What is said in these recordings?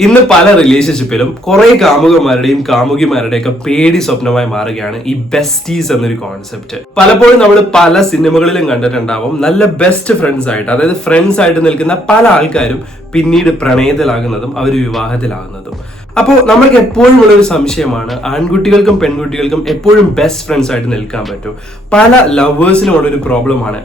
ഇന്ന് പല റിലേഷൻഷിപ്പിലും കുറെ കാമുകന്മാരുടെയും കാമുകിമാരുടെയൊക്കെ പേടി സ്വപ്നമായി മാറുകയാണ് ഈ ബെസ്റ്റീസ് എന്നൊരു കോൺസെപ്റ്റ് പലപ്പോഴും നമ്മൾ പല സിനിമകളിലും കണ്ടിട്ടുണ്ടാവും നല്ല ബെസ്റ്റ് ഫ്രണ്ട്സ് ആയിട്ട് അതായത് ഫ്രണ്ട്സ് ആയിട്ട് നിൽക്കുന്ന പല ആൾക്കാരും പിന്നീട് പ്രണയത്തിലാകുന്നതും അവർ വിവാഹത്തിലാകുന്നതും. അപ്പോൾ നമ്മൾക്ക് എപ്പോഴും ഉള്ള ഒരു സംശയമാണ് ആൺകുട്ടികൾക്കും പെൺകുട്ടികൾക്കും എപ്പോഴും ബെസ്റ്റ് ഫ്രണ്ട്സ് ആയിട്ട് നിൽക്കാൻ പറ്റും. പല ലവേഴ്സിനും ഉള്ള ഒരു പ്രോബ്ലമാണ്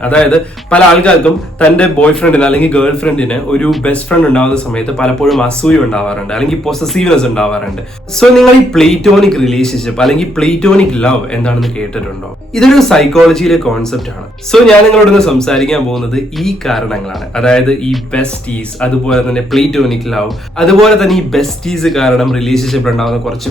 അതായത് പല ആൾക്കാർക്കും തന്റെ ബോയ് ഫ്രണ്ടിന് അല്ലെങ്കിൽ ഗേൾ ഫ്രണ്ടിന് ഒരു ബെസ്റ്റ് ഫ്രണ്ട് ഉണ്ടാകുന്ന സമയത്ത് പലപ്പോഴും അസൂയ ഉണ്ടാവാറുണ്ട് അല്ലെങ്കിൽ പൊസസീവ്നെസ് ഉണ്ടാവാറുണ്ട്. സോ നിങ്ങൾ ഈ പ്ലേറ്റോണിക് റിലേഷൻഷിപ്പ് അല്ലെങ്കിൽ പ്ലേറ്റോണിക് ലവ് എന്താണെന്ന് കേട്ടിട്ടുണ്ടോ? ഇതൊരു സൈക്കോളജിയിലെ കോൺസെപ്റ്റ് ആണ്. സോ ഞാൻ നിങ്ങളോട് ഇന്ന് സംസാരിക്കാൻ പോകുന്നത് ഈ കാരണങ്ങളാണ്. അതായത് ഈ ബെസ്റ്റീസ് അതുപോലെ തന്നെ പ്ലേറ്റോണിക് ലവ് അതുപോലെ തന്നെ ഈ ബെസ്റ്റീസ് കാരണം റിലേഷൻഷിപ്പിൽ ഉണ്ടാകുന്ന കുറച്ച്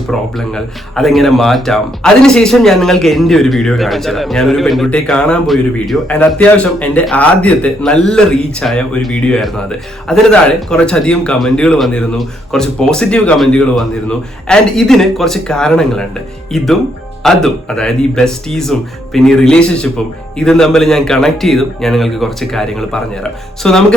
പ്രോബ്ലങ്ങൾ അതെങ്ങനെ മാറ്റാം? അതിനുശേഷം ഞാൻ നിങ്ങൾക്ക് എന്റെ ഒരു വീഡിയോ കാണിച്ചത് ഞാനൊരു പെൺകുട്ടിയെ കാണാൻ പോയ ഒരു വീഡിയോ ആൻഡ് അത്യാവശ്യം എന്റെ ആദ്യത്തെ നല്ല റീച്ച് ആയ ഒരു വീഡിയോ ആയിരുന്നു അത്. അതിന് താഴെ കുറച്ചധികം കമന്റുകൾ വന്നിരുന്നു കുറച്ച് പോസിറ്റീവ് കമന്റുകൾ വന്നിരുന്നു ആൻഡ് ഇതിന് കുറച്ച് കാരണങ്ങളുണ്ട്. ഇതും അതും അതായത് ഈ ബെസ്റ്റീസും പിന്നെ ഈ റിലേഷൻഷിപ്പും ഇതും തമ്മിൽ ഞാൻ കണക്ട് ചെയ്തും ഞാൻ നിങ്ങൾക്ക് കുറച്ച് കാര്യങ്ങൾ പറഞ്ഞുതരാം. സോ നമുക്ക്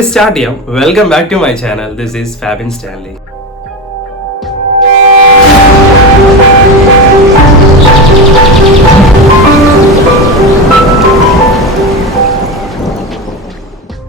സ്റ്റാർട്ട് ചെയ്യാം. Welcome back to my channel this is Fabin Stanley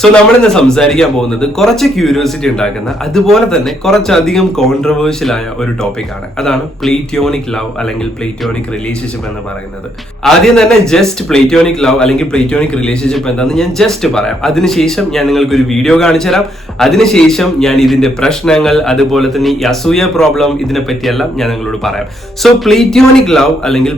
so നമ്മൾ ഇന്ന് സംസാരിക്കാൻ പോകുന്നത് കുറച്ച് ക്യൂരിയോസിറ്റി ഉണ്ടാക്കുന്ന അതുപോലെ തന്നെ കുറച്ചധികം കോൺട്രവേഴ്ഷ്യൽ ആയ ഒരു ടോപ്പിക് ആണ്. അതാണ് പ്ലേറ്റോണിക് ലവ് അല്ലെങ്കിൽ പ്ലേറ്റോണിക് റിലേഷൻഷിപ്പ് എന്ന് പറയുന്നത്. ആദ്യം തന്നെ ജസ്റ്റ് പ്ലേറ്റോണിക് ലവ് അല്ലെങ്കിൽ പ്ലേറ്റോണിക് റിലേഷൻഷിപ്പ് എന്താണെന്ന് ഞാൻ ജസ്റ്റ് പറയാം. അതിനുശേഷം ഞാൻ നിങ്ങൾക്ക് ഒരു വീഡിയോ കാണിച്ചു തരാം അതിനുശേഷം ഞാൻ ഇതിന്റെ പ്രശ്നങ്ങൾ അതുപോലെ തന്നെ ഈ അസൂയ പ്രോബ്ലം ഇതിനെ പറ്റിയെല്ലാം ഞാൻ നിങ്ങളോട് പറയാം. സോ പ്ലേറ്റോണിക് ലവ് അല്ലെങ്കിൽ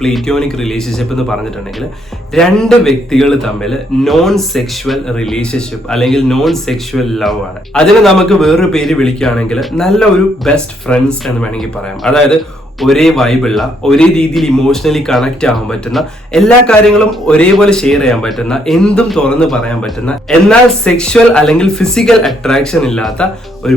പ്ലേറ്റോണിക് റിലേഷൻഷിപ്പ് എന്ന് പറഞ്ഞിട്ടുണ്ടെങ്കിൽ രണ്ട് വ്യക്തികൾ തമ്മിൽ നോൺ സെക്ഷുവൽ റിലേഷൻഷിപ്പ് അല്ലെങ്കിൽ നോൺ സെക്ഷുവൽ ലവ് ആണ്. അതിന് നമുക്ക് വേറൊരു പേര് വിളിക്കുകയാണെങ്കിൽ നല്ല ഒരു ബെസ്റ്റ് ഫ്രണ്ട്സ് എന്ന് വേണമെങ്കിൽ പറയാം. അതായത് ഒരേ വൈബുള്ള ഒരേ രീതിയിൽ ഇമോഷണലി കണക്ട് ആവാൻ പറ്റുന്ന എല്ലാ കാര്യങ്ങളും ഒരേപോലെ ഷെയർ ചെയ്യാൻ പറ്റുന്ന എന്തും തുറന്ന് പറയാൻ പറ്റുന്ന എന്നാൽ സെക്ഷുവൽ അല്ലെങ്കിൽ ഫിസിക്കൽ അട്രാക്ഷൻ ഇല്ലാത്ത ഒരു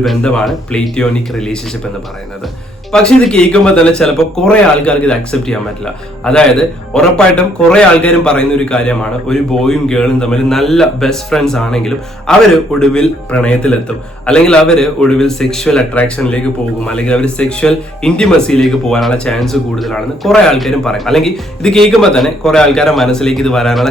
ബന്ധമാണ് പ്ലേറ്റോണിക് റിലേഷൻഷിപ്പ് എന്ന് പറയുന്നത്. പക്ഷെ ഇത് കേൾക്കുമ്പോൾ തന്നെ ചിലപ്പോൾ കുറെ ആൾക്കാർക്ക് ഇത് അക്സെപ്റ്റ് ചെയ്യാൻ പറ്റില്ല. അതായത് ഉറപ്പായിട്ടും കുറെ ആൾക്കാരും പറയുന്ന ഒരു കാര്യമാണ് ഒരു ബോയും ഗേളും തമ്മിൽ നല്ല ബെസ്റ്റ് ഫ്രണ്ട്സ് ആണെങ്കിലും അവർ ഒടുവിൽ പ്രണയത്തിലെത്തും. അല്ലെങ്കിൽ അവർ ഒടുവിൽ സെക്ഷുവൽ അട്രാക്ഷനിലേക്ക് പോകും അല്ലെങ്കിൽ അവർ സെക്ഷുവൽ ഇന്റിമസിയിലേക്ക് പോകാനുള്ള ചാൻസ് കൂടുതലാണെന്ന് കുറെ ആൾക്കാരും പറയും. അല്ലെങ്കിൽ ഇത് കേൾക്കുമ്പോൾ തന്നെ കുറെ ആൾക്കാരുടെ മനസ്സിലേക്ക് ഇത് വരാനുള്ള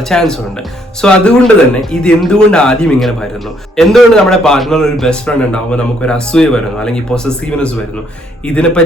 ചാൻസ് ഉണ്ട്. സോ അതുകൊണ്ട് തന്നെ ഇത് എന്തുകൊണ്ട് ആദ്യം ഇങ്ങനെ വരുന്നു? എന്തുകൊണ്ട് നമ്മുടെ പാർട്ട്ണർ ഒരു ബെസ്റ്റ് ഫ്രണ്ട് ഉണ്ടാകുമ്പോൾ നമുക്ക് ഒരു അസൂയ വരുന്നു? അല്ലെങ്കിൽ പൊസസീവ്നെസ് വരുന്നു?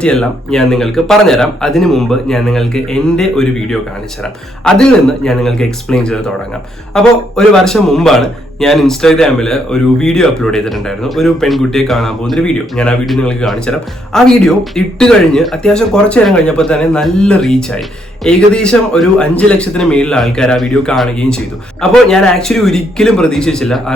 ഇതിനെപ്പറ്റിയെല്ലാം ഞാൻ നിങ്ങൾക്ക് പറഞ്ഞുതരാം. അതിനു മുമ്പ് ഞാൻ നിങ്ങൾക്ക് എന്റെ ഒരു വീഡിയോ കാണിച്ചു തരാം അതിൽ നിന്ന് ഞാൻ നിങ്ങൾക്ക് എക്സ്പ്ലെയിൻ ചെയ്ത് തുടങ്ങാം. അപ്പോൾ ഒരു വർഷം മുമ്പാണ് ഞാൻ ഇൻസ്റ്റാഗ്രാമിൽ ഒരു വീഡിയോ അപ്ലോഡ് ചെയ്തിട്ടുണ്ടായിരുന്നു. ഒരു പെൺകുട്ടിയെ കാണാൻ പോകുന്ന ഒരു വീഡിയോ ഞാൻ ആ വീഡിയോ നിങ്ങൾക്ക് കാണിച്ചു തരാം ആ വീഡിയോ ഇട്ട് കഴിഞ്ഞ് അത്യാവശ്യം കുറച്ച് നേരം കഴിഞ്ഞപ്പോൾ തന്നെ നല്ല റീച്ചായി ഏകദേശം ഒരു അഞ്ച് ലക്ഷത്തിന് മേളിൽ ആൾക്കാർ ആ വീഡിയോ കാണുകയും ചെയ്തു. അപ്പോൾ ഞാൻ ആക്ച്വലി ഒരിക്കലും പ്രതീക്ഷിച്ചില്ല ആ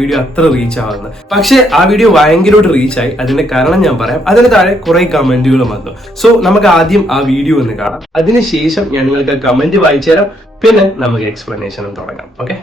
വീഡിയോ അത്ര റീച്ച് ആവുന്നത് പക്ഷേ ആ വീഡിയോ ഭയങ്കരമായിട്ട് റീച്ചായി അതിന്റെ കാരണം ഞാൻ പറയാം. അതിന് താഴെ കുറെ കമന്റുകളും വന്നു. സോ നമുക്ക് ആദ്യം ആ വീഡിയോ ഒന്ന് കാണാം. അതിനുശേഷം ഞാൻ നിങ്ങൾക്ക് കമന്റ് വായിച്ചു തരാം പിന്നെ നമുക്ക് എക്സ്പ്ലനേഷനും തുടങ്ങാം. ഓക്കെ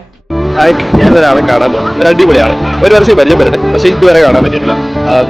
ഞാൻ ഒരാളെ കാണാൻ പോകുന്നത് ഒരു അടിപൊളിയാണ് ഒരു വർഷം പരിചയപ്പെടട്ടെ. പക്ഷേ ഇതുവരെ കാണാൻ പറ്റിയിട്ടില്ല.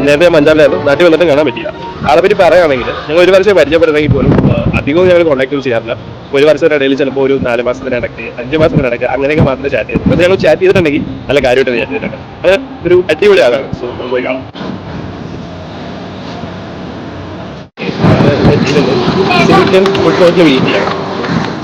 നേരത്തെ പഞ്ചാബിലായിരുന്നു നാട്ടിൽ വന്നിട്ട് കാണാൻ പറ്റില്ല ആളെ പറ്റി പറയുകയാണെങ്കിൽ ഞങ്ങൾ ഒരു വർഷം പരിചയപ്പെടണമെങ്കിൽ പോലും അധികവും ഞങ്ങൾ കോൺടാക്ട് ചെയ്യാറില്ല. ഒരു വർഷത്തിന്റെ ഇടയിൽ ചിലപ്പോൾ ഒരു നാല് മാസത്തിന് ഇടയ്ക്ക് അഞ്ച് മാസത്തിന് ഇടയ്ക്ക് അങ്ങനെയൊക്കെ മാത്രമേ ചാറ്റ് ചെയ്തു പക്ഷേ ഞങ്ങൾ ചാറ്റ് ചെയ്തിട്ടുണ്ടെങ്കിൽ നല്ല കാര്യമായിട്ട് ചാറ്റ് ചെയ്തിട്ടുണ്ട്. അത് ഒരു അടിപൊളി ആളാണ്. സോ പോയി കാണാം.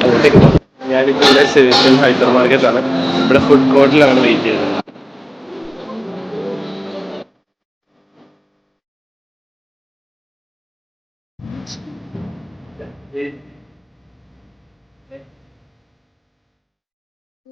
അങ്ങോട്ടേക്ക് പോകാം ഞാനിപ്പോൾ ഇവിടെ സെവിഷ്യൻ ഹൈപ്പർ മാർക്കറ്റാണ് ഇവിടെ ഫുഡ് കോർട്ടിലാണ് വെയിറ്റ് ചെയ്യുന്നത്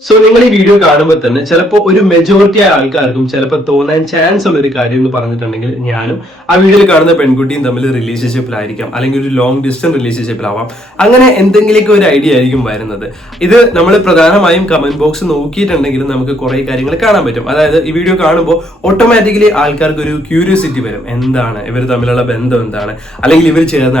സോ നിങ്ങൾ ഈ വീഡിയോ കാണുമ്പോൾ തന്നെ ചിലപ്പോൾ ഒരു മെജോറിറ്റി ആയ ആൾക്കാർക്കും ചിലപ്പോൾ തോന്നാൻ ചാൻസ് ഉള്ള ഒരു കാര്യം എന്ന് പറഞ്ഞിട്ടുണ്ടെങ്കിൽ ഞാനും ആ വീഡിയോയിൽ കാണുന്ന പെൺകുട്ടിയും തമ്മിൽ റിലേഷൻഷിപ്പിലായിരിക്കാം അല്ലെങ്കിൽ ഒരു ലോങ് ഡിസ്റ്റൻസ് റിലേഷൻഷിപ്പിലാവാം അങ്ങനെ എന്തെങ്കിലുമൊക്കെ ഒരു ഐഡിയ ആയിരിക്കും വരുന്നത്. ഇത് നമ്മൾ പ്രധാനമായും കമന്റ് ബോക്സ് നോക്കിയിട്ടുണ്ടെങ്കിലും നമുക്ക് കുറേ കാര്യങ്ങൾ കാണാൻ പറ്റും. അതായത് ഈ വീഡിയോ കാണുമ്പോൾ ഓട്ടോമാറ്റിക്കലി ആൾക്കാർക്ക് ഒരു ക്യൂരിയോസിറ്റി വരും. എന്താണ്? ഇവർ തമ്മിലുള്ള ബന്ധം എന്താണ്? അല്ലെങ്കിൽ ഇവർ ചേർന്ന്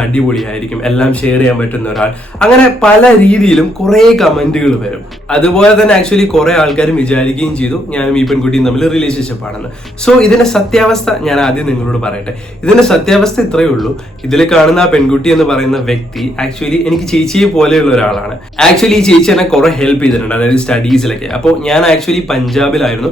അടിപൊളിയായിരിക്കും. എല്ലാം ഷെയർ ചെയ്യാൻ പറ്റുന്ന ഒരാൾ. അങ്ങനെ പല രീതിയിലും കുറേ കമന്റുകൾ വരും. അതുപോലെ തന്നെ ആക്ച്വലി കുറെ ആൾക്കാരും വിചാരിക്കുകയും ചെയ്തു. ഞാനും ഈ പെൺകുട്ടിയും തമ്മിൽ റിലേഷൻഷിപ്പ് ആണെന്ന്. സോ ഇതിന്റെ സത്യാവസ്ഥ ഞാൻ ആദ്യം നിങ്ങളോട് പറയട്ടെ. ഇതിന്റെ സത്യാവസ്ഥ ഇത്രയേ ഉള്ളൂ. ഇതിൽ കാണുന്ന ആ പെൺകുട്ടി എന്ന് പറയുന്ന വ്യക്തി ആക്ച്വലി എനിക്ക് ചേച്ചിയെ പോലെയുള്ള ഒരാളാണ്. ആക്ച്വലി ഈ ചേച്ചി എന്നെ കുറെ ഹെൽപ്പ് ചെയ്തിട്ടുണ്ട്. അതായത് സ്റ്റഡീസിലൊക്കെ അപ്പോൾ ഞാൻ ആക്ച്വലി പഞ്ചാബിലായിരുന്നു.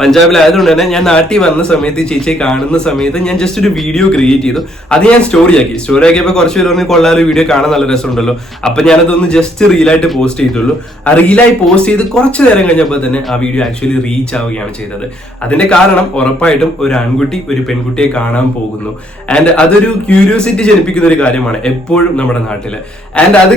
പഞ്ചാബിലായതുകൊണ്ട് തന്നെ ഞാൻ നാട്ടിൽ വന്ന സമയത്ത് ചേച്ചിയെ കാണുന്ന സമയത്ത് ഞാൻ ജസ്റ്റ് ഒരു വീഡിയോ ക്രിയേറ്റ് ചെയ്തു. അത് ഞാൻ സ്റ്റോറി ആക്കി. സ്റ്റോറി ആക്കിയപ്പോൾ കുറച്ച് പേര് പറഞ്ഞു കൊള്ളാലോ വീഡിയോ കാണാൻ നല്ല രസമുണ്ടല്ലോ. അപ്പൊ ഞാനതൊന്ന് ജസ്റ്റ് റീലായിട്ട് പോസ്റ്റ് ചെയ്തുള്ളൂ. ആ റീലായി പോസ്റ്റ് ചെയ്ത് കുറച്ച് നേരം കഴിഞ്ഞപ്പോൾ തന്നെ ആ വീഡിയോ ആക്ച്വലി റീച്ച് ആവുകയാണ് ചെയ്തത്. അതിന്റെ കാരണം ഉറപ്പായിട്ടും ഒരു ആൺകുട്ടി ഒരു പെൺകുട്ടിയെ കാണാൻ പോകുന്നു. ആൻഡ് അതൊരു ക്യൂരിയോസിറ്റി ജനിപ്പിക്കുന്ന ഒരു കാര്യമാണ് എപ്പോഴും നമ്മുടെ നാട്ടിൽ ആൻഡ് അത്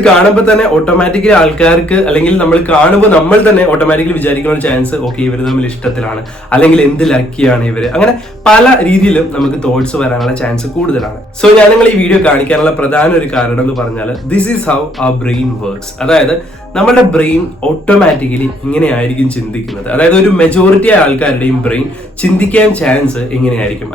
കാണുമ്പോൾ തന്നെ ഓട്ടോമാറ്റിക്കലി ആൾക്കാർക്ക് അല്ലെങ്കിൽ നമ്മൾ കാണുമ്പോൾ നമ്മൾ തന്നെ ഓട്ടോമാറ്റിക്കലി വിചാരിക്കുന്ന ഒരു ചാൻസ് ഓക്കെ ഇവർ തമ്മിൽ ഇഷ്ടത്തിലാണ്. അല്ലെങ്കിൽ എന്ത് ലക്കിയാണ് ഇവർ അങ്ങനെ പല രീതിയിലും നമുക്ക് തോട്ട്സ് വരാനുള്ള ചാൻസ് കൂടുതലാണ്. സോ ഞാൻ നിങ്ങൾ ഈ വീഡിയോ കാണിക്കാനുള്ള പ്രധാന ഒരു കാരണം എന്ന് പറഞ്ഞാൽ this is how uh brain works അതായത് നമ്മുടെ ബ്രെയിൻ ഓട്ടോമാറ്റിക്കലി ഇങ്ങനെയായിരിക്കും ചിന്തിക്കുന്നത്. അതായത് ഒരു മെജോറിറ്റി ആൾക്കാരുടെയും ബ്രെയിൻ ചിന്തിക്കാൻ ചാൻസ് എങ്ങനെയായിരിക്കും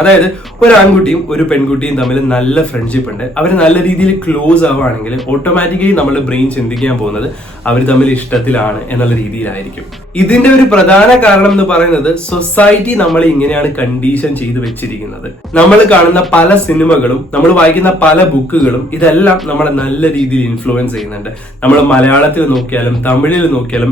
അതായത് ഒരു ആൺകുട്ടിയും ഒരു പെൺകുട്ടിയും തമ്മിൽ നല്ല ഫ്രണ്ട്ഷിപ്പ് ഉണ്ട്. അവർ നല്ല രീതിയിൽ ക്ലോസ് ആവുകയാണെങ്കിൽ ഓട്ടോമാറ്റിക്കലി നമ്മുടെ ബ്രെയിൻ ചിന്തിക്കാൻ പോകുന്നത് അവർ തമ്മിൽ ഇഷ്ടത്തിലാണ് എന്നുള്ള രീതിയിലായിരിക്കും. ഇതിന്റെ ഒരു പ്രധാന കാരണം എന്ന് പറയുന്നത് സൊസൈറ്റി നമ്മളെ ഇങ്ങനെയാണ് കണ്ടീഷൻ ചെയ്ത് വെച്ചിരിക്കുന്നത്. നമ്മൾ കാണുന്ന പല സിനിമകളും നമ്മൾ വായിക്കുന്ന പല ബുക്കുകളും ഇതെല്ലാം നമ്മളെ നല്ല രീതിയിൽ ഇൻഫ്ലുവൻസ് ചെയ്യുന്നുണ്ട്. നമ്മൾ മലയാളത്തിൽ നോക്കിയാലും തമിഴിൽ നോക്കിയാലും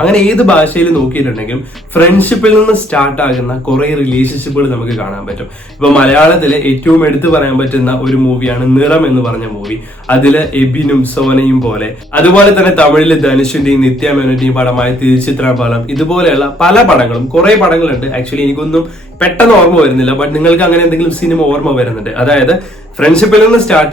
അങ്ങനെ ഏത് ഭാഷയിൽ നോക്കിയിട്ടുണ്ടെങ്കിലും ഫ്രണ്ട്ഷിപ്പിൽ നിന്ന് സ്റ്റാർട്ട് ആകുന്ന കുറെ റിലേഷൻഷിപ്പുകൾ നമുക്ക് കാണാൻ പറ്റും. ഇപ്പൊ മലയാളത്തിലെ ഏറ്റവും എടുത്തു പറയാൻ പറ്റുന്ന ഒരു മൂവിയാണ് നിറം എന്ന് പറഞ്ഞ മൂവി. അതിൽ എബിനും സോനയും പോലെ. അതുപോലെ തന്നെ തമിഴിൽ ധനുഷിന്റെയും നിത്യ മേനോന്റെയും പടമായ തിരുച്ചിത്രപാലം ഇതുപോലെയുള്ള പല പടങ്ങളും കുറെ പടങ്ങളുണ്ട്. ആക്ച്വലി എനിക്കൊന്നും പെട്ടെന്ന് ഓർമ്മ വരുന്നില്ല ബട്ട് നിങ്ങൾക്ക് അങ്ങനെ എന്തെങ്കിലും സിനിമ ഓർമ്മ വരുന്നുണ്ട്. അതായത് ഫ്രണ്ട്ഷിപ്പിൽ നിന്ന് സ്റ്റാർട്ട്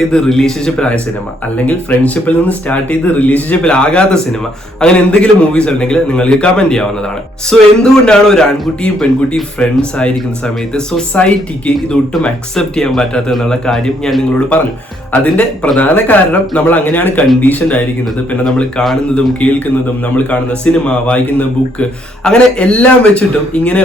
ചെയ്ത് റിലേഷൻഷിപ്പിലായ സിനിമ അല്ലെങ്കിൽ ഫ്രണ്ട്ഷിപ്പിൽ നിന്ന് സ്റ്റാർട്ട് ചെയ്ത് റിലേഷൻഷിപ്പിൽ ആകാത്ത സിനിമ അങ്ങനെ എന്തെങ്കിലും മൂവീസ് ഉണ്ടെങ്കിൽ നിങ്ങൾക്ക് കമന്റ് ചെയ്യാവുന്നതാണ്. സോ എന്തുകൊണ്ടാണ് ഒരു ആൺകുട്ടിയും പെൺകുട്ടിയും ഫ്രണ്ട്സ് ആയിരിക്കുന്ന സമയത്ത് സൊസൈറ്റിക്ക് ഇത് ഒട്ടും അക്സെപ്റ്റ് ചെയ്യാൻ പറ്റാത്തത് എന്നുള്ള കാര്യം ഞാൻ നിങ്ങളോട് പറഞ്ഞു. അതിന്റെ പ്രധാന കാരണം നമ്മൾ അങ്ങനെയാണ് കണ്ടീഷൻ ആയിരിക്കുന്നത്. പിന്നെ നമ്മൾ കാണുന്നതും കേൾക്കുന്നതും നമ്മൾ കാണുന്ന സിനിമ വായിക്കുന്ന ബുക്ക് അങ്ങനെ എല്ലാം വെച്ചിട്ടും ഇങ്ങനെ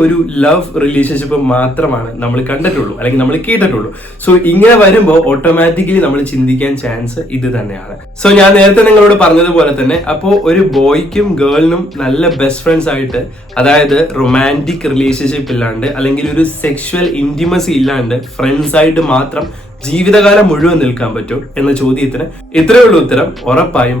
ഒരു ലവ് റിലേഷൻഷിപ്പ് മാത്രമാണ് നമ്മൾ കണ്ടിട്ടുള്ളൂ അല്ലെങ്കിൽ നമ്മൾ കേട്ടിട്ടുള്ളൂ. സോ ഇങ്ങനെ വരുമ്പോൾ ഓട്ടോമാറ്റിക്കലി നമ്മൾ ചിന്തിക്കാൻ ചാൻസ് ഇത് തന്നെയാണ്. സോ ഞാൻ നേരത്തെ നിങ്ങളോട് പറഞ്ഞതുപോലെ തന്നെ അപ്പോൾ ഒരു ബോയ്ക്കും ഗേളിനും നല്ല ബെസ്റ്റ് ഫ്രണ്ട്സ് ആയിട്ട് അതായത് റൊമാന്റിക് റിലേഷൻഷിപ്പ് ഇല്ലാണ്ട് അല്ലെങ്കിൽ ഒരു സെക്ഷൽ ഇന്റിമസി ഇല്ലാണ്ട് ഫ്രണ്ട്സ് ആയിട്ട് മാത്രം ജീവിതകാലം മുഴുവൻ നിൽക്കാൻ പറ്റും എന്ന ചോദ്യത്തിന് ഇത്രയുള്ള ഉത്തരം. ഉറപ്പായും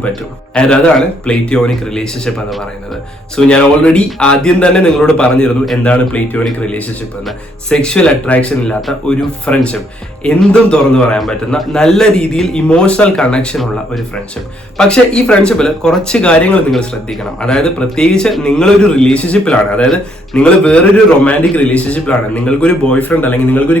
പറ്റും. ആൻഡ് അതാണ് പ്ലേറ്റോണിക് റിലേഷൻഷിപ്പ് എന്ന് പറയുന്നത്. സോ ഞാൻ ഓൾറെഡി ആദ്യം തന്നെ നിങ്ങളോട് പറഞ്ഞിരുന്നു എന്താണ് പ്ലേറ്റോണിക് റിലേഷൻഷിപ്പ് എന്ന്. സെക്ഷൽ അട്രാക്ഷൻ ഇല്ലാത്ത ഒരു ഫ്രണ്ട്ഷിപ്പ് എന്തും തുറന്നു പറയാൻ പറ്റുന്ന നല്ല രീതിയിൽ ഇമോഷണൽ കണക്ഷൻ ഉള്ള ഒരു ഫ്രണ്ട്ഷിപ്പ് പക്ഷെ ഈ ഫ്രണ്ട്ഷിപ്പിൽ കുറച്ച് കാര്യങ്ങൾ നിങ്ങൾ ശ്രദ്ധിക്കണം. അതായത് പ്രത്യേകിച്ച് നിങ്ങളൊരു റിലേഷൻഷിപ്പിലാണ് അതായത് നിങ്ങൾ വേറൊരു റൊമാന്റിക് റിലേഷൻഷിപ്പിലാണ് നിങ്ങൾക്കൊരു ബോയ് ഫ്രണ്ട് അല്ലെങ്കിൽ നിങ്ങൾക്കൊരു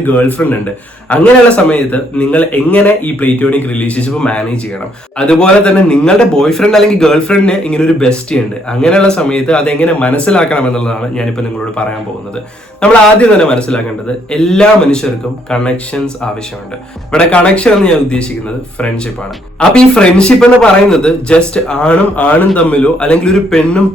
ഗേൾ ഫ്രണ്ട് ഉണ്ട്. അങ്ങനെയുള്ള സമയത്ത് നിങ്ങൾ എങ്ങനെ ഈ പ്ലേറ്റോണിക് റിലേഷൻഷിപ്പ് മാനേജ് ചെയ്യണം? അതുപോലെ തന്നെ നിങ്ങളുടെ ബോയ് ഫ്രണ്ട് അല്ലെങ്കിൽ ഗേൾ ഫ്രണ്ടിന് ഇങ്ങനെ ഒരു ബെസ്റ്റി ഉണ്ട്. അങ്ങനെയുള്ള സമയത്ത് അതെങ്ങനെ മനസ്സിലാക്കണം എന്നുള്ളതാണ് ഞാനിപ്പോൾ നിങ്ങളോട് പറയാൻ പോകുന്നത്. നമ്മൾ ആദ്യം തന്നെ മനസ്സിലാക്കേണ്ടത് എല്ലാ മനുഷ്യർക്കും കണക്ഷൻസ് ആവശ്യമുണ്ട്. ഇവിടെ കണക്ഷൻ എന്ന് ഞാൻ ഉദ്ദേശിക്കുന്നത് ഫ്രണ്ട്ഷിപ്പാണ് അപ്പൊ ഈ ഫ്രണ്ട്ഷിപ്പ് എന്ന് പറയുന്നത് ജസ്റ്റ് ആണും ആണും തമ്മിലോ അല്ലെങ്കിൽ ഒരു പെണ്ണും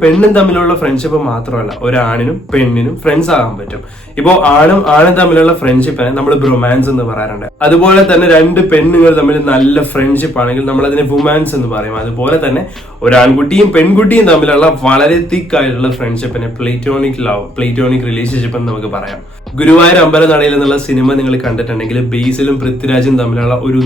പെണ്ണും തമ്മിലുള്ള ഫ്രണ്ട്ഷിപ്പ് മാത്രമല്ല ഒരു ആണിനും പെണ്ണിനും ഫ്രണ്ട്സ് ആകാൻ പറ്റും. ഇപ്പോൾ ആണും ആണും തമ്മിലുള്ള ഫ്രണ്ട്ഷിപ്പിനെ നമ്മൾ ബ്രൊമാൻസ് എന്ന് പറയാറുണ്ട്. അതുപോലെ തന്നെ രണ്ട് പെണ്ണുങ്ങൾ തമ്മിൽ നല്ല ഫ്രണ്ട്ഷിപ്പ് ആണെങ്കിൽ നമ്മൾ അതിനെ വുമാൻസ് എന്ന് പറയും. അതുപോലെ തന്നെ ഒരു ആൺകുട്ടിയും പെൺകുട്ടിയും തമ്മിലുള്ള വളരെ തിക്ക് ആയിട്ടുള്ള ഫ്രണ്ട്ഷിപ്പിനെ പ്ലേറ്റോണിക് ലവ് പ്ലേറ്റോണിക് റിലേഷൻഷിപ്പ് എന്ന് നമുക്ക് പറയാം. ഗുരുവായൂർ അമ്പലനടയിൽ എന്നുള്ള സിനിമ നിങ്ങൾ കണ്ടിട്ടുണ്ടെങ്കിൽ ബേസിലും പൃഥ്വിരാജും തമ്മിലുള്ള ഒരു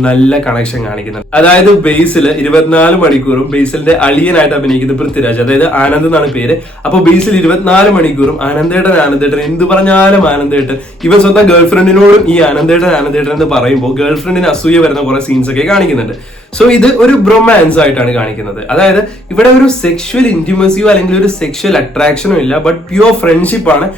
നല്ല കണക്ഷൻ കാണിക്കുന്നുണ്ട്. അതായത് ബേസിൽ ഇരുപത്തിനാല് മണിക്കൂറും ബേസിലിന്റെ അളിയനായിട്ട് അഭിനയിക്കുന്നത് പൃഥ്വിരാജ് അതായത് ആനന്ദ് എന്നാണ് പേര്. അപ്പോൾ ബേസിൽ ഇരുപത്തിനാല് മണിക്കൂറും ആനന്ദേട്ടൻ ആനന്ദേട്ടൻ എന്ത് പറഞ്ഞാലും ആനന്ദേട്ടൻ. ഇവൻ സ്വന്തം ഗേൾഫ്രണ്ടിനോടും ഈ ആനന്ദേട്ടൻ ആനന്ദേട്ടൻ എന്ന് പറയുമ്പോൾ ഗേൾഫ്രണ്ടിന് അസൂയ വരുന്ന കുറെ സീൻസ് ഒക്കെ കാണിക്കുന്നുണ്ട്. സോ ഇത് ഒരു ബ്രൊമാൻസ് ആയിട്ടാണ് കാണിക്കുന്നത്. അതായത് ഇവിടെ ഒരു സെക്ഷൽ ഇന്റിമസിയോ അല്ലെങ്കിൽ ഒരു സെക്ഷൽ അട്രാക്ഷനോ ഇല്ല ബട്ട് പ്യുവർ ഫ്രണ്ട്ഷിപ്പ് ആണ്.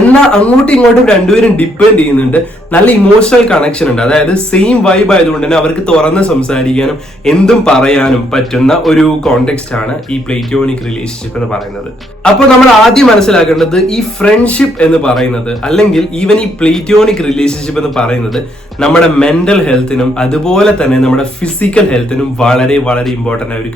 എന്നാൽ അങ്ങോട്ടും ഇങ്ങോട്ടും രണ്ടുപേരും ഡിപ്പെൻഡ് ചെയ്യുന്നുണ്ട്. നല്ല ഇമോഷണൽ കണക്ഷൻ ഉണ്ട്. അതായത് സെയിം വൈബ് ആയതുകൊണ്ട് തന്നെ അവർക്ക് തുറന്ന് സംസാരിക്കാനും എന്തും പറയാനും പറ്റുന്ന ഒരു കോണ്ടെക്സ്റ്റ് ആണ് ഈ പ്ലേറ്റോണിക് റിലേഷൻഷിപ്പ് എന്ന് പറയുന്നത്. അപ്പോൾ നമ്മൾ ആദ്യം മനസ്സിലാക്കേണ്ടത് ഈ ഫ്രണ്ട്ഷിപ്പ് എന്ന് പറയുന്നത് അല്ലെങ്കിൽ ഈവൻ ഈ പ്ലേറ്റോണിക് റിലേഷൻഷിപ്പ് എന്ന് പറയുന്നത് നമ്മുടെ മെന്റൽ ഹെൽത്തിനും അതുപോലെ തന്നെ നമ്മുടെ ഫിസിക്കൽ ഹെൽത്തിനും വളരെ വളരെ ഇമ്പോർട്ടന്റ് ആയ ഒരു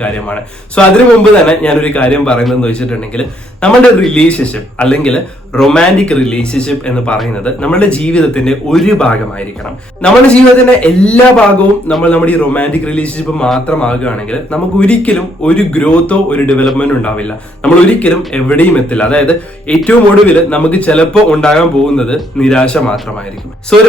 കാര്യമാണ്. സോ അതിനു മുമ്പ് തന്നെ ഞാനൊരു കാര്യം പറയുന്നതെന്ന് വെച്ചിട്ടുണ്ടെങ്കിൽ നമ്മളുടെ റിലേഷൻഷിപ്പ് അല്ലെങ്കിൽ റൊമാന്റിക് റിലേഷൻഷിപ്പ് എന്ന് പറയുന്നത് നമ്മളുടെ ജീവിതത്തിന്റെ ഒരു ഭാഗമായിരിക്കണം. നമ്മുടെ ജീവിതത്തിന്റെ എല്ലാ ഭാഗവും നമ്മൾ നമ്മുടെ ഈ റൊമാന്റിക് റിലേഷൻഷിപ്പ് മാത്രമാകുകയാണെങ്കിൽ നമുക്ക് ഒരിക്കലും ഒരു ഗ്രോത്തോ ഒരു ഡെവലപ്മെന്റ് ഉണ്ടാവില്ല. നമ്മൾ ഒരിക്കലും എവിടെയും എത്തില്ല. അതായത് ഏറ്റവും ഒടുവിൽ നമുക്ക് ചിലപ്പോൾ ഉണ്ടാകാൻ പോകുന്നത് നിരാശ മാത്രമായിരിക്കും. സോ ഒരു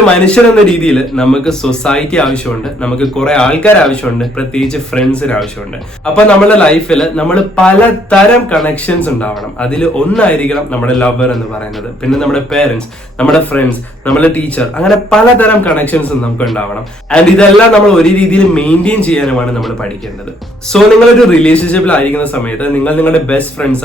മനുഷ്യൻ എന്ന രീതിയിൽ നമുക്ക് സൊസൈറ്റി ആവശ്യമുണ്ട്. നമുക്ക് കുറെ ആൾക്കാർ ആവശ്യമുണ്ട്. പ്രത്യേകിച്ച് ഫ്രണ്ട്സിന് ആവശ്യമുണ്ട്. അപ്പൊ നമ്മുടെ ലൈഫിൽ നമ്മൾ പലതരം കണക്ഷൻസ് ഉണ്ടാവണം. അതിൽ ഒന്നായിരിക്കണം നമ്മുടെ ലവർ എന്ന് പറയുന്നത്. പിന്നെ നമ്മുടെ പേരൻസ് നമ്മുടെ ഫ്രണ്ട്സ് നമ്മുടെ ടീച്ചർ അങ്ങനെ പലതരം കണക്ഷൻസ് നമുക്ക് ഉണ്ടാവണം. ആൻഡ് ഇതെല്ലാം നമ്മൾ ഒരു രീതിയിൽ മെയിന്റെയിൻ ചെയ്യാനുമാണ് നമ്മൾ പഠിക്കേണ്ടത്. സോ നിങ്ങളൊരു റിലേഷൻഷിപ്പിലായിരിക്കുന്ന സമയത്ത് നിങ്ങൾ നിങ്ങളുടെ ബെസ്റ്റ് ഫ്രണ്ട്സ്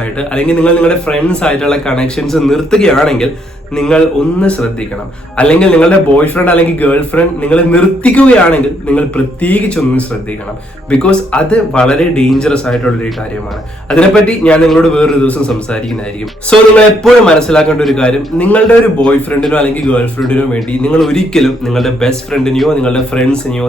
ആയിട്ട് അല്ലെങ്കിൽ നിങ്ങൾ നിങ്ങളുടെ ഫ്രണ്ട്സ് ആയിട്ടുള്ള കണക്ഷൻസ് നിർത്തുകയാണെങ്കിൽ നിങ്ങൾ ഒന്ന് ശ്രദ്ധിക്കണം. അല്ലെങ്കിൽ നിങ്ങളുടെ ബോയ് ഫ്രണ്ട് അല്ലെങ്കിൽ ഗേൾ ഫ്രണ്ട് നിങ്ങൾ നിർത്തിക്കുകയാണെങ്കിൽ നിങ്ങൾ പ്രത്യേകിച്ച് ഒന്ന് ശ്രദ്ധിക്കണം. ബിക്കോസ് അത് വളരെ ഡേഞ്ചറസ് ആയിട്ടുള്ള ഒരു കാര്യമാണ്. അതിനെപ്പറ്റി ഞാൻ നിങ്ങളോട് വേറൊരു ദിവസം സംസാരിക്കുന്നതായിരിക്കും. സോ നിങ്ങൾ എപ്പോഴും മനസ്സിലാക്കേണ്ട ഒരു കാര്യം നിങ്ങളുടെ ഒരു ബോയ് ഫ്രണ്ടിനോ അല്ലെങ്കിൽ ഗേൾ ഫ്രണ്ടിനോ വേണ്ടി നിങ്ങൾ ഒരിക്കലും നിങ്ങളുടെ ബെസ്റ്റ് ഫ്രണ്ടിനെയോ നിങ്ങളുടെ ഫ്രണ്ട്സിനെയോ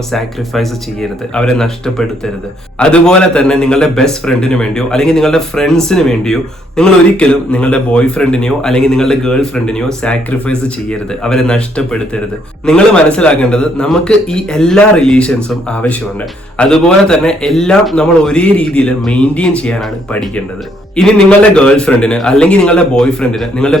സാക്രിഫൈസ് ചെയ്യരുത്. അവരെ നഷ്ടപ്പെടുത്തരുത്. അതുപോലെ തന്നെ നിങ്ങളുടെ ബെസ്റ്റ് ഫ്രണ്ടിന് വേണ്ടിയോ അല്ലെങ്കിൽ നിങ്ങളുടെ ഫ്രണ്ട്സിന് വേണ്ടിയോ നിങ്ങൾ ഒരിക്കലും നിങ്ങളുടെ ബോയ് ഫ്രണ്ടിനെയോ അല്ലെങ്കിൽ നിങ്ങളുടെ ഗേൾ ഫ്രണ്ടിനെയോ സാക്രിഫൈസ് ചെയ്യരുത്. അവരെ നഷ്ടപ്പെടുത്തരുത്. നിങ്ങൾ മനസ്സിലാക്കേണ്ടത് നമുക്ക് ഈ എല്ലാ റിലേഷൻസും ആവശ്യമുണ്ട്. അതുപോലെ തന്നെ എല്ലാം നമ്മൾ ഒരേ രീതിയിൽ മെയിന്റെയിൻ ചെയ്യാനാണ് പഠിക്കേണ്ടത്. ഇനി നിങ്ങളുടെ ഗേൾ ഫ്രണ്ടിന് അല്ലെങ്കിൽ നിങ്ങളുടെ ബോയ് ഫ്രണ്ടിന് നിങ്ങളുടെ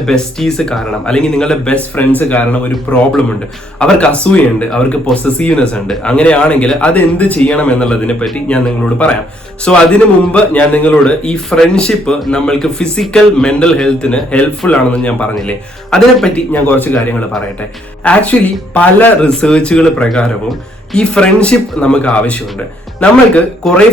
ബെസ്റ്റീസ് കാരണം അല്ലെങ്കിൽ നിങ്ങളുടെ ബെസ്റ്റ് ഫ്രണ്ട്സ് കാരണം ഒരു പ്രോബ്ലം ഉണ്ട്. അവർക്ക് അസൂയുണ്ട് അവർക്ക് പൊസസീവ്നെസ് ഉണ്ട്. അങ്ങനെയാണെങ്കിൽ അത് എന്ത് ചെയ്യണം എന്നുള്ളതിനെ പറ്റി ഞാൻ നിങ്ങളോട് പറയാം. സോ അതിനു മുമ്പ് ഞാൻ നിങ്ങളോട് ഈ ഫ്രണ്ട്ഷിപ്പ് നമ്മൾക്ക് ഫിസിക്കൽ മെന്റൽ ഹെൽത്തിന് ഹെൽപ്ഫുൾ ആണെന്ന് ഞാൻ പറഞ്ഞില്ലേ? അതിനെപ്പറ്റി ഞാൻ കുറച്ച് കാര്യങ്ങൾ പറയട്ടെ. ആക്ച്വലി പല റിസർച്ചുകൾ പ്രകാരവും ഈ ഫ്രണ്ട്ഷിപ്പ് നമുക്ക് ആവശ്യമുണ്ട്. നമ്മൾക്ക് കുറെ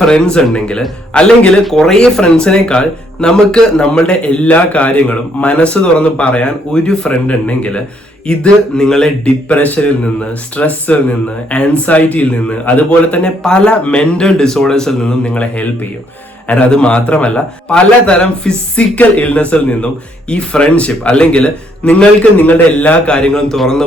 ഫ്രണ്ട്സ് ഉണ്ടെങ്കിൽ അല്ലെങ്കിൽ കുറെ ഫ്രണ്ട്സിനേക്കാൾ നമുക്ക് നമ്മളുടെ എല്ലാ കാര്യങ്ങളും മനസ്സ് തുറന്ന് പറയാൻ ഒരു ഫ്രണ്ട് ഉണ്ടെങ്കിൽ ഇത് നിങ്ങളെ ഡിപ്രഷനിൽ നിന്ന് സ്ട്രെസ്സിൽ നിന്ന് ആൻസൈറ്റിയിൽ നിന്ന് അതുപോലെ തന്നെ പല മെന്റൽ ഡിസോർഡേഴ്സിൽ നിന്നും നിങ്ങളെ ഹെൽപ്പ് ചെയ്യും. അത് മാത്രമല്ല പലതരം ഫിസിക്കൽ ഇൽനെസ്സിൽ നിന്നും ഈ ഫ്രണ്ട്ഷിപ്പ് അല്ലെങ്കിൽ നിങ്ങൾക്ക് നിങ്ങളുടെ എല്ലാ കാര്യങ്ങളും തുറന്നു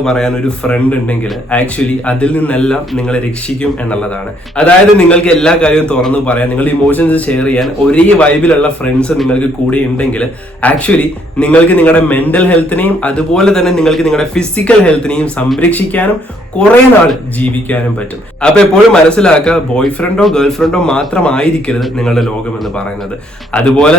പറയാൻ ഒരു ഫ്രണ്ട് ഉണ്ടെങ്കിൽ ആക്ച്വലി അതിൽ നിന്നെല്ലാം നിങ്ങളെ രക്ഷിക്കും എന്നുള്ളതാണ്. അതായത് നിങ്ങൾക്ക് എല്ലാ കാര്യവും തുറന്നു പറയാൻ നിങ്ങളുടെ ഇമോഷൻസ് ഷെയർ ചെയ്യാൻ ഒരേ വൈബിലുള്ള ഫ്രണ്ട്സ് നിങ്ങൾക്ക് കൂടെ ഉണ്ടെങ്കിൽ ആക്ച്വലി നിങ്ങൾക്ക് നിങ്ങളുടെ മെന്റൽ ഹെൽത്തിനെയും അതുപോലെ തന്നെ നിങ്ങൾക്ക് നിങ്ങളുടെ ഫിസിക്കൽ ഹെൽത്തിനെയും സംരക്ഷിക്കാനും കുറെ നാൾ ജീവിക്കാനും പറ്റും. അപ്പൊ എപ്പോഴും മനസ്സിലാക്കുക ബോയ് ഫ്രണ്ടോ ഗേൾ ഫ്രണ്ടോ മാത്രമായിരിക്കരുത് നിങ്ങളുടെ ലോകം എന്ന് പറയുന്നത്. അതുപോലെ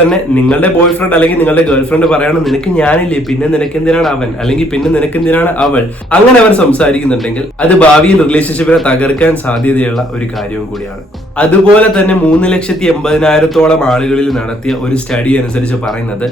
തന്നെ നിങ്ങളുടെ ബോയ് ഫ്രണ്ട് അല്ലെങ്കിൽ നിങ്ങളുടെ ഗേൾ ഫ്രണ്ട് പറയണം നിനക്ക് ഞാനില്ലേ പിന്നെ നിനക്ക് എന്തിനാണ് അവൻ? അല്ലെങ്കിൽ പിന്നെ നിനക്ക് എന്തിനാണ് അവൾ? അങ്ങനെ അവർ സംസാരിക്കുന്നുണ്ടെങ്കിൽ അത് ഭാവിയിൽ റിലേഷൻഷിപ്പിനെ തകർക്കാൻ സാധ്യതയുള്ള ഒരു കാര്യവും കൂടിയാണ്. അതുപോലെ തന്നെ മൂന്ന് ലക്ഷത്തി എൺപതിനായിരത്തോളം ആളുകളിൽ നടത്തിയ ഒരു സ്റ്റഡി അനുസരിച്ച് പറയുന്നത്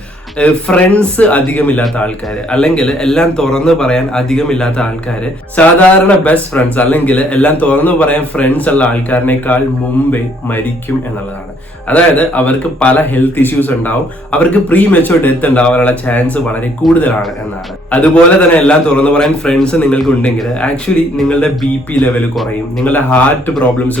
ഫ്രണ്ട്സ് അധികമില്ലാത്ത ആൾക്കാർ അല്ലെങ്കിൽ എല്ലാം തുറന്നു പറയാൻ അധികമില്ലാത്ത ആൾക്കാർ സാധാരണ ബെസ്റ്റ് ഫ്രണ്ട്സ് അല്ലെങ്കിൽ എല്ലാം തുറന്നു പറയാൻ ഫ്രണ്ട്സ് ഉള്ള ആൾക്കാരിനേക്കാൾ മുമ്പേ മരിക്കും എന്നുള്ളതാണ്. അതായത് അവർക്ക് പല ഹെൽത്ത് ഇഷ്യൂസ് ഉണ്ടാവും അവർക്ക് പ്രീ മെച്ചോർ ഡെത്ത് ഉണ്ടാവാനുള്ള ചാൻസ് വളരെ കൂടുതലാണ് എന്നാണ്. അതുപോലെ തന്നെ എല്ലാം തുറന്നു പറയാൻ ഫ്രണ്ട്സ് നിങ്ങൾക്ക് ഉണ്ടെങ്കിൽ ആക്ച്വലി നിങ്ങളുടെ ബി പി ലെവൽ കുറയും നിങ്ങളുടെ ഹാർട്ട് പ്രോബ്ലംസ്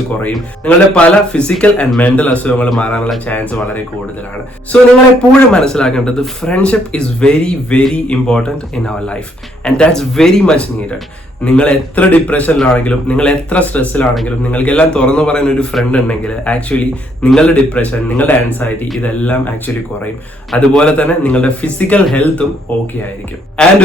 കുറയും നിങ്ങളുടെ പല ഫിസിക്കൽ ആൻഡ് മെന്റൽ അസുഖങ്ങൾ മാറാനുള്ള ചാൻസ് വളരെ കൂടുതലാണ്. സോ നിങ്ങൾ എപ്പോഴും മനസ്സിലാക്കേണ്ടത് friendship is very very important in our life. And that's very much needed. നിങ്ങൾ എത്ര ഡിപ്രഷനിലാണെങ്കിലും നിങ്ങൾ എത്ര സ്ട്രെസ്സിലാണെങ്കിലും നിങ്ങൾക്കെല്ലാം തുറന്നു പറയുന്ന ഒരു ഫ്രണ്ട് ഉണ്ടെങ്കിൽ ആക്ച്വലി നിങ്ങളുടെ ഡിപ്രഷൻ നിങ്ങളുടെ ആൻസൈറ്റി ഇതെല്ലാം ആക്ച്വലി കുറയും. അതുപോലെ തന്നെ നിങ്ങളുടെ ഫിസിക്കൽ ഹെൽത്തും ഓക്കെ ആയിരിക്കും. ആൻഡ്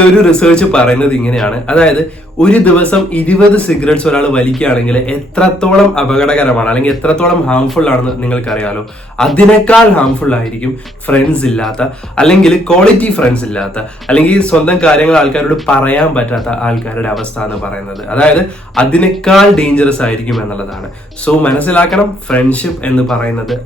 ഒരു റിസർച്ച് പറയുന്നത് ഇങ്ങനെയാണ്. അതായത് ഒരു ദിവസം ഇരുപത് സിഗരറ്റ്സ് ഒരാൾ വലിക്കുകയാണെങ്കിൽ എത്രത്തോളം അപകടകരമാണ് അല്ലെങ്കിൽ എത്രത്തോളം ഹാംഫുൾ ആണെന്ന് നിങ്ങൾക്കറിയാലോ. അതിനേക്കാൾ ഹാംഫുൾ ആയിരിക്കും ഫ്രണ്ട്സ് ഇല്ലാത്ത അല്ലെങ്കിൽ ക്വാളിറ്റി ഫ്രണ്ട്സ് ഇല്ലാത്ത അല്ലെങ്കിൽ സ്വന്തം കാര്യങ്ങൾ ആൾക്കാരോട് പറയാൻ പറ്റാത്ത ആൾക്കാരുടെ അവസ്ഥ. എന്ന് പറയുന്നത്. അതായത് അതിനേക്കാൾ ഡേഞ്ചറസ് ആയിരിക്കും എന്നുള്ളതാണ്. സോ മനസ്സിലാക്കണം ഫ്രണ്ട്ഷിപ്പ് എന്ന് പറയുന്നത്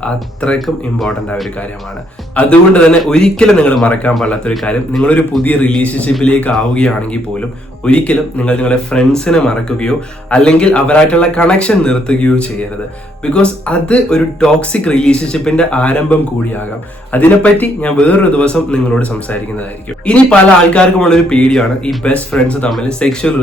അത്രയ്ക്കും ഇമ്പോർട്ടന്റ് ആയ ഒരു കാര്യമാണ്. അതുകൊണ്ട് തന്നെ ഒരിക്കലും നിങ്ങൾ മറക്കാൻ പാടില്ലാത്ത ഒരു കാര്യം നിങ്ങളൊരു പുതിയ റിലേഷൻഷിപ്പിലേക്ക് ആവുകയാണെങ്കിൽ പോലും ഒരിക്കലും നിങ്ങൾ നിങ്ങളുടെ ഫ്രണ്ട്സിനെ മറക്കുകയോ അല്ലെങ്കിൽ അവരായിട്ടുള്ള കണക്ഷൻ നിർത്തുകയോ ചെയ്യരുത്. ബിക്കോസ് അത് ഒരു ടോക്സിക് റിലേഷൻഷിപ്പിന്റെ ആരംഭം കൂടിയാകാം. അതിനെപ്പറ്റി ഞാൻ വേറൊരു ദിവസം നിങ്ങളോട് സംസാരിക്കുന്നതായിരിക്കും. ഇനി പല ആൾക്കാർക്കുമുള്ള ഒരു പേടിയാണ് ഈ ബെസ്റ്റ് ഫ്രണ്ട്സ് തമ്മിൽ സെക്ഷൽ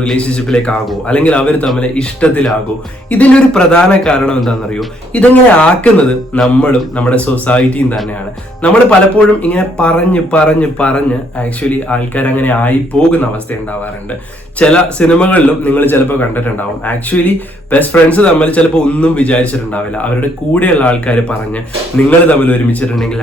റിലേഷൻഷിപ്പിലേക്ക് ആകുമോ അല്ലെങ്കിൽ അവർ തമ്മിൽ ഇഷ്ടത്തിലാകുമോ ഇതിനൊരു പ്രധാന കാരണം എന്താണെന്നറിയോ? ഇതെങ്ങനെ ആക്കുന്നത് നമ്മളും നമ്മുടെ സൊസൈറ്റിയും തന്നെയാണ്. നമ്മൾ പലപ്പോഴും ഇങ്ങനെ പറഞ്ഞ് പറഞ്ഞ് പറഞ്ഞ് ആക്ച്വലി ആൾക്കാർ അങ്ങനെ ആയി പോകുന്ന അവസ്ഥ ഉണ്ടാവാറുണ്ട്. ചില സിനിമകളിലും നിങ്ങൾ ചിലപ്പോൾ കണ്ടിട്ടുണ്ടാവും. ആക്ച്വലി ബെസ്റ്റ് ഫ്രണ്ട്സ് തമ്മിൽ ചിലപ്പോൾ ഒന്നും വിചാരിച്ചിട്ടുണ്ടാവില്ല. അവരുടെ കൂടെയുള്ള ആൾക്കാർ പറഞ്ഞ് നിങ്ങൾ തമ്മിൽ ഒരുമിച്ചിട്ടുണ്ടെങ്കിൽ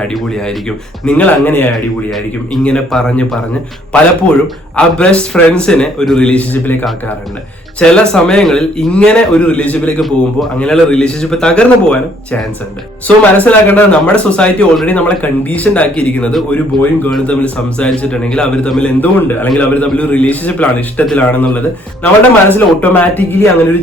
അടിപൊളിയായിരിക്കും. നിങ്ങൾ അങ്ങനെയായി അടിപൊളിയായിരിക്കും. ഇങ്ങനെ പറഞ്ഞ് പറഞ്ഞ് പലപ്പോഴും ആ ബെസ്റ്റ് ഫ്രണ്ട്സിനെ ഒരു റിലേഷൻഷിപ്പിലേക്ക് ആക്കാറുണ്ട്. ചില സമയങ്ങളിൽ ഇങ്ങനെ ഒരു റിലേഷൻഷിപ്പിലേക്ക് പോകുമ്പോൾ അങ്ങനെയുള്ള റിലേഷൻഷിപ്പ് തകർന്നു പോകാനും ചാൻസ് ഉണ്ട്. സോ മനസ്സിലാക്കേണ്ടത് നമ്മുടെ സൊസൈറ്റി ഓൾറെഡി നമ്മളെ കണ്ടീഷൻഡ് ആക്കിയിരിക്കുന്നത് ഒരു ബോയും ഗേളും തമ്മിൽ സംസാരിച്ചിട്ടുണ്ടെങ്കിൽ അവർ തമ്മിൽ എന്തുകൊണ്ട് അല്ലെങ്കിൽ അവർ തമ്മിൽ ഒരു റിലേഷൻഷിപ്പിലാണ് ഇഷ്ടത്തിലാണെന്നുള്ളത് നമ്മുടെ മനസ്സിൽ ഓട്ടോമാറ്റിക്കലി അങ്ങനെ ഒരു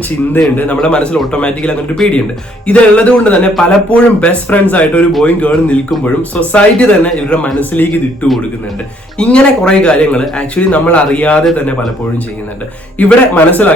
ചിന്തയുണ്ട് നമ്മുടെ മനസ്സിൽ ഓട്ടോമാറ്റിക്കലി അങ്ങനെ ഒരു പേടിയുണ്ട്. ഇതുള്ളത് കൊണ്ട് തന്നെ പലപ്പോഴും ബെസ്റ്റ് ഫ്രണ്ട്സ് ആയിട്ട് ഒരു ബോയും ഗേളും നിൽക്കുമ്പോഴും സൊസൈറ്റി തന്നെ ഇവരുടെ മനസ്സിലേക്ക് ഇത് ഇട്ട് കൊടുക്കുന്നുണ്ട്. ഇങ്ങനെ കുറെ കാര്യങ്ങൾ ആക്ച്വലി നമ്മൾ അറിയാതെ തന്നെ പലപ്പോഴും ചെയ്യുന്നുണ്ട്. ഇവിടെ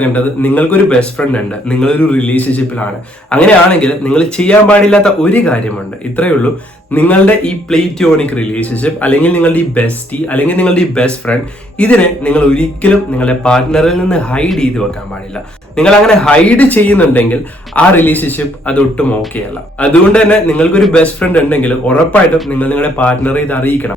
മനസ്സിലാക്കേണ്ടത് നിങ്ങൾക്കൊരു ബെസ്റ്റ് ഫ്രണ്ട് ഉണ്ട് നിങ്ങളൊരു റിലേഷൻഷിപ്പിലാണ് അങ്ങനെയാണെങ്കിൽ നിങ്ങൾ ചെയ്യാൻ പാടില്ലാത്ത ഒരു കാര്യമുണ്ട്. ഇത്രയേ ഉള്ളൂ. നിങ്ങളുടെ ഈ പ്ലേറ്റോണിക് റിലേഷൻഷിപ്പ് അല്ലെങ്കിൽ നിങ്ങളുടെ ഈ ബെസ്റ്റി അല്ലെങ്കിൽ നിങ്ങളുടെ ഈ ബെസ്റ്റ് ഫ്രണ്ട് ഇതിനെ നിങ്ങൾ ഒരിക്കലും നിങ്ങളുടെ പാർട്ട്ണറിൽ നിന്ന് ഹൈഡ് ചെയ്ത് വെക്കാൻ പാടില്ല. നിങ്ങൾ അങ്ങനെ ഹൈഡ് ചെയ്യുന്നുണ്ടെങ്കിൽ ആ റിലേഷൻഷിപ്പ് അതൊട്ടും ഓക്കെ അല്ല. അതുകൊണ്ട് തന്നെ നിങ്ങൾക്കൊരു ബെസ്റ്റ് ഫ്രണ്ട് ഉണ്ടെങ്കിൽ ഉറപ്പായിട്ടും നിങ്ങൾ നിങ്ങളുടെ പാർട്ട്ണറെ ഇത് അറിയിക്കണം.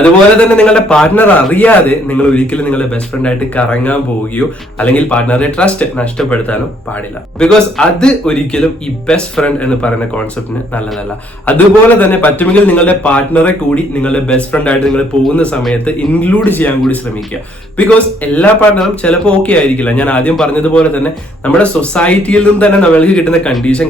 അതുപോലെ തന്നെ നിങ്ങളുടെ പാർട്ട്ണർ അറിയാതെ നിങ്ങൾ ഒരിക്കലും നിങ്ങളുടെ ബെസ്റ്റ് ഫ്രണ്ട് ആയിട്ട് കറങ്ങാൻ പോവുകയോ അല്ലെങ്കിൽ പാർട്ട്ണറെ ട്രസ്റ്റ് നഷ്ടപ്പെടുത്താനോ പാടില്ല. ബിക്കോസ് അത് ഒരിക്കലും ഈ ബെസ്റ്റ് ഫ്രണ്ട് എന്ന് പറയുന്ന കോൺസെപ്റ്റിന് നല്ലതല്ല. അതുപോലെ തന്നെ പറ്റുമെങ്കിൽ നിങ്ങളുടെ പാർട്ട്ണറെ കൂടി നിങ്ങളുടെ ബെസ്റ്റ് ഫ്രണ്ട് ആയിട്ട് നിങ്ങൾ പോകുന്ന സമയത്ത് ഇൻക്ലൂഡ് ചെയ്യാൻ കൂടി ശ്രമിക്കുക. ബിക്കോസ് എല്ലാ പാർട്ട്ണറും ചിലപ്പോൾ ഓക്കെ ആയിരിക്കില്ല. ഞാൻ ആദ്യം പറഞ്ഞതുപോലെ തന്നെ നമ്മുടെ സൊസൈറ്റിയിൽ നിന്ന് തന്നെ നമ്മൾക്ക് കിട്ടുന്ന കണ്ടീഷൻ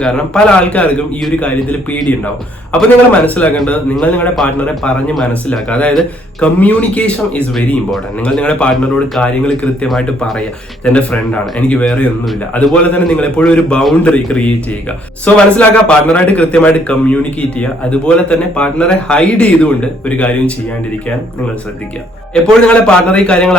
കാരണം പല ആൾക്കാർക്കും ഈ ഒരു കാര്യത്തിൽ പേടിയുണ്ടാവും. അപ്പൊ നിങ്ങൾ മനസ്സിലാക്കേണ്ടത് നിങ്ങൾ നിങ്ങളുടെ പാർട്ട്ണറെ പറഞ്ഞ് മനസ്സിലാക്കുക. അതായത് കമ്മ്യൂണിക്കേഷൻ ഈസ് വെരി ഇമ്പോർട്ടന്റ് നിങ്ങൾ നിങ്ങളുടെ പാർട്ട്ണറോട് കാര്യങ്ങൾ കൃത്യമായിട്ട് പറയുക. ഇതെന്റെ ഫ്രണ്ടാണ് എനിക്ക് വേറെ ഒന്നുമില്ല. അതുപോലെ തന്നെ നിങ്ങൾ എപ്പോഴും ഒരു ബൗണ്ടറി ക്രിയേറ്റ് ചെയ്യുക. സോ മനസ്സിലാക്കുക പാർട്ട്ണറായിട്ട് കൃത്യമായിട്ട് കമ്മ്യൂണിക്കേറ്റ് ചെയ്യുക. അതുപോലെ തന്നെ പാർട്ട്ണറെ ഹൈഡ് ചെയ്തുകൊണ്ട് ഒരു കാര്യം ചെയ്യാണ്ടിരിക്കാൻ നിങ്ങൾ ശ്രദ്ധിക്കുക. എപ്പോഴും നിങ്ങളുടെ പാർട്ട്ണറെ ഈ കാര്യങ്ങൾ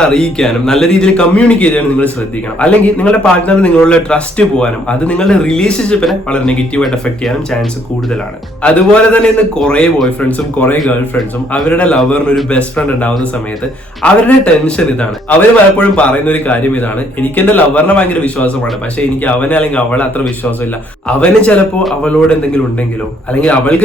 അറിയിക്കാനും നല്ല രീതിയിൽ കമ്മ്യൂണിക്കേറ്റ് ചെയ്യാനും നിങ്ങൾ ശ്രദ്ധിക്കണം. അല്ലെങ്കിൽ നിങ്ങളുടെ പാർട്ട്ണർ നിങ്ങളുടെ ട്രസ്റ്റ് പോകാനും അത് നിങ്ങളുടെ റിലേഷൻഷിപ്പിനെ വളരെ നെഗറ്റീവായിട്ട് എഫക്ട് ചെയ്യാനും ചാൻസ് കൂടുതലാണ്. അതുപോലെ തന്നെ ഇന്ന് കുറെ ബോയ് ഫ്രണ്ട്സും കുറെ ഗേൾ ഫ്രണ്ട്സും അവരുടെ ലവറിന് ഒരു ബെസ്റ്റ് ഫ്രണ്ട് ഉണ്ടാവുന്ന സമയത്ത് അവരുടെ ടെൻഷൻ ഇതാണ്. അവർ പലപ്പോഴും പറയുന്ന ഒരു കാര്യം ഇതാണ് എനിക്ക് എന്റെ ലവറിനെ ഭയങ്കര വിശ്വാസമാണ് പക്ഷെ എനിക്ക് അവനെ അല്ലെങ്കിൽ അവളെ അത്ര വിശ്വാസമില്ല. അവന് ചിലപ്പോ അവളോട് എന്തെങ്കിലും ഉണ്ടെങ്കിലോ അല്ലെങ്കിൽ അവൾക്ക്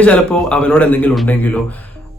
ചിലപ്പോ അവനോട് എന്തെങ്കിലും ഉണ്ടെങ്കിലോ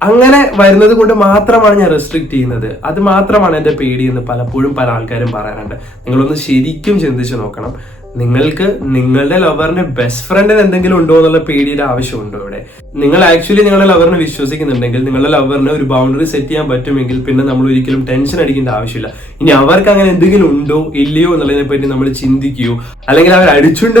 അങ്ങനെ വരുന്നത് കൊണ്ട് മാത്രമാണ് ഞാൻ റെസ്ട്രിക്ട് ചെയ്യുന്നത്. അത് മാത്രമാണ് എന്റെ പേടി എന്ന് പലപ്പോഴും പല ആൾക്കാരും പറയാറുണ്ട്. നിങ്ങളൊന്ന് ശരിക്കും ചിന്തിച്ചു നോക്കണം. നിങ്ങൾക്ക് നിങ്ങളുടെ ലവറിന്റെ ബെസ്റ്റ് ഫ്രണ്ടിന് എന്തെങ്കിലും ഉണ്ടോ എന്നുള്ള പേടിയുടെ ആവശ്യമുണ്ടോ ഇവിടെ? നിങ്ങൾ ആക്ച്വലി നിങ്ങളുടെ ലവറിനെ വിശ്വസിക്കുന്നുണ്ടെങ്കിൽ നിങ്ങളുടെ ലവറിന് ഒരു ബൗണ്ടറി സെറ്റ് ചെയ്യാൻ പറ്റുമെങ്കിൽ പിന്നെ നമ്മൾ ഒരിക്കലും ടെൻഷൻ അടിക്കേണ്ട ആവശ്യമില്ല. ഇനി അവർക്ക് അങ്ങനെ എന്തെങ്കിലും ഉണ്ടോ ഇല്ലയോ എന്നുള്ളതിനെ പറ്റി നമ്മൾ ചിന്തിക്കുകയോ അല്ലെങ്കിൽ അവർ അടിച്ചുകൊണ്ട്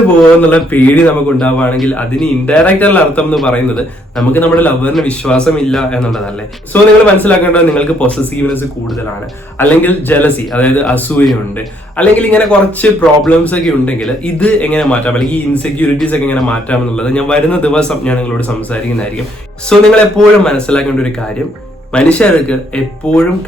പോകുമോ എന്നുള്ള പേടി നമുക്ക് ഉണ്ടാവുകയാണെങ്കിൽ അതിന് ഇൻഡയറക്റ്റ് ഉള്ള അർത്ഥം എന്ന് പറയുന്നത് നമുക്ക് നമ്മുടെ ലവറിന് വിശ്വാസമില്ല എന്നുള്ളതല്ലേ. സോ നിങ്ങൾ മനസ്സിലാക്കേണ്ടത് നിങ്ങൾക്ക് പൊസസീവ്നെസ് കൂടുതലാണ്. അല്ലെങ്കിൽ ജലസി അതായത് അസൂയുണ്ട് അല്ലെങ്കിൽ ഇങ്ങനെ കുറച്ച് പ്രോബ്ലംസ് ഒക്കെ ഉണ്ടെങ്കിൽ ഇത് എങ്ങനെ മാറ്റാം? അല്ലെങ്കിൽ ഈ ഇൻസെക്യൂരിറ്റീസ് ഒക്കെ എങ്ങനെ മാറ്റാം എന്നുള്ളത് ഞാൻ വരുന്ന ദിവസം ഞാൻ നിങ്ങളോട് സംസാരിക്കുന്നതായിരിക്കും. സോ നിങ്ങൾ എപ്പോഴും മനസ്സിലാക്കേണ്ട ഒരു കാര്യം മനുഷ്യർക്ക് എപ്പോഴും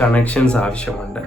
കണക്ഷൻസ് ആവശ്യമുണ്ട്.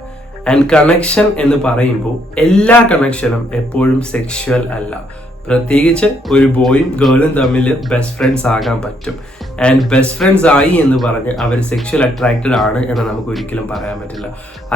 ആൻഡ് കണക്ഷൻ എന്ന് പറയുമ്പോൾ എല്ലാ കണക്ഷനും എപ്പോഴും സെക്ഷുവൽ അല്ല. പ്രത്യേകിച്ച് ഒരു ബോയും ഗേളും തമ്മിൽ ബെസ്റ്റ് ഫ്രണ്ട്സ് ആകാൻ പറ്റും. ആൻഡ് ബെസ്റ്റ് ഫ്രണ്ട്സ് ആയി എന്ന് പറഞ്ഞ് അവർ സെക്ഷൽ അട്രാക്റ്റഡ് ആണ് എന്ന് നമുക്ക് ഒരിക്കലും പറയാൻ പറ്റില്ല.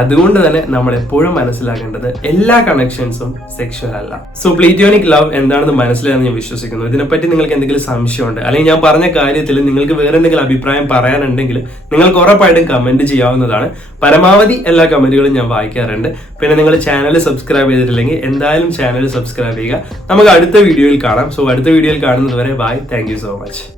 അതുകൊണ്ട് തന്നെ നമ്മൾ എപ്പോഴും മനസ്സിലാക്കേണ്ടത് എല്ലാ കണക്ഷൻസും സെക്ഷൽ അല്ല. സോ പ്ലീറ്റോണിക് ലവ് എന്താണെന്ന് മനസ്സിലായെന്ന് ഞാൻ വിശ്വസിക്കുന്നു. ഇതിനെപ്പറ്റി നിങ്ങൾക്ക് എന്തെങ്കിലും സംശയമുണ്ട് അല്ലെങ്കിൽ ഞാൻ പറഞ്ഞ കാര്യത്തിൽ നിങ്ങൾക്ക് വേറെ എന്തെങ്കിലും അഭിപ്രായം പറയാനുണ്ടെങ്കിൽ നിങ്ങൾക്ക് ഉറപ്പായിട്ടും കമന്റ് ചെയ്യാവുന്നതാണ്. പരമാവധി എല്ലാ കമന്റുകളും ഞാൻ വായിക്കാറുണ്ട്. പിന്നെ നിങ്ങൾ ചാനൽ സബ്സ്ക്രൈബ് ചെയ്തിട്ടില്ലെങ്കിൽ എന്തായാലും ചാനൽ സബ്സ്ക്രൈബ് ചെയ്യുക. നമുക്ക് അടുത്ത വീഡിയോയിൽ കാണാം. സോ അടുത്ത വീഡിയോയിൽ കാണുന്നത് വരെ ബൈ താങ്ക് സോ മച്ച്